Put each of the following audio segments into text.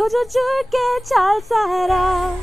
꺼져줄게 잘 살아.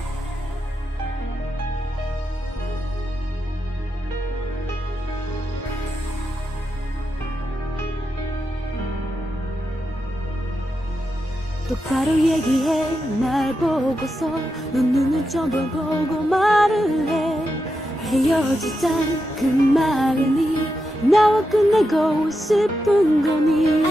똑바로 얘기해. 날 보고서 넌 눈을 쳐다보고 말을 해. 헤어지잔 그 말이니 나와 끝내고 싶은 거니.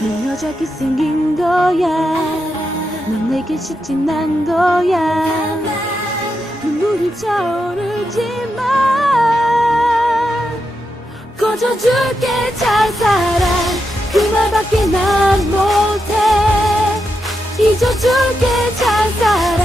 넌 여자게 생긴 거야 넌 내게 식진한 거야. 눈물이 차오르지만 꺼져줄게 잘 살아. 그 말밖에 난 못해. 잊어줄게 잘 살아.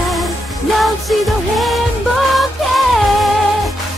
나 없이도 행복해.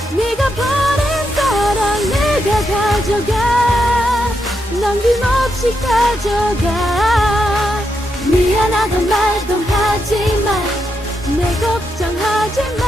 네가 보낸 사랑 내가 가져가. 남김없이 가져가 미안하단 말도 하지 마 내 걱정하지 마.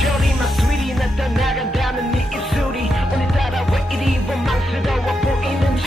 Shorty my sweetie 나 떠나간다는 네 입술이 오늘따라 왜 이리 원망스러워 보이는지.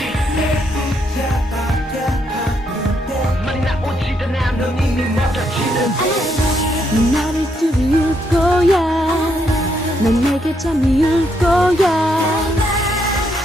말이 나오지도 않아 넌 이미 멎어지는지 나를 두려울 거야. 난 내게 참 미울 거야.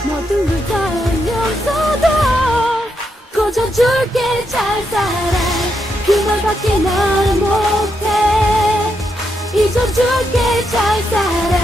모든 그 말밖에 난 못해. 잊어줄게 잘 살아.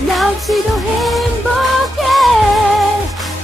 나 없이도 행복해.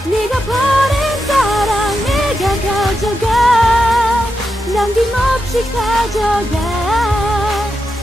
네가 보낸 사랑 내가 가져가. 남김없이 가져가.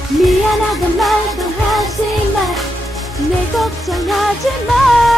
미안하단 말도 하지마. 내 걱정하지마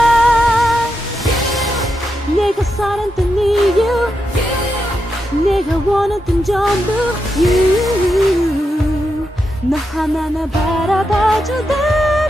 내가 원했던 전부 you. 너 하나만 바라봐주던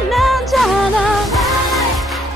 남자나.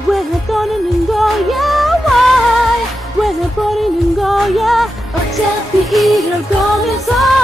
왜날 떠나는 거야? Why? 왜날 버리는 거야? 어차피 이럴 거면서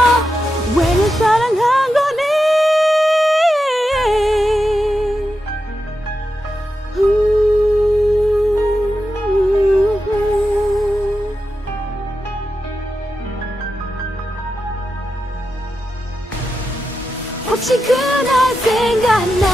혹시 그날 생각나.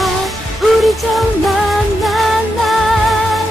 우리 처음 만난 날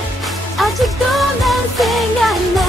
아직도 난 생각나.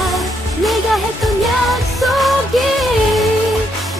내가 했던 약속이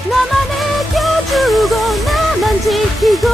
나만 애껴주고 나만 지키고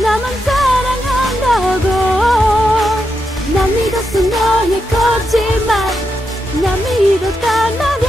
나만 사랑한다고. 난 믿었어 너의 거짓말. 난 믿었단 말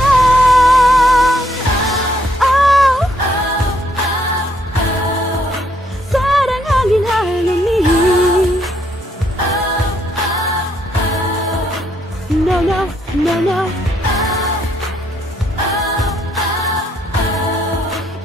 no no no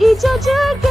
잊어줄게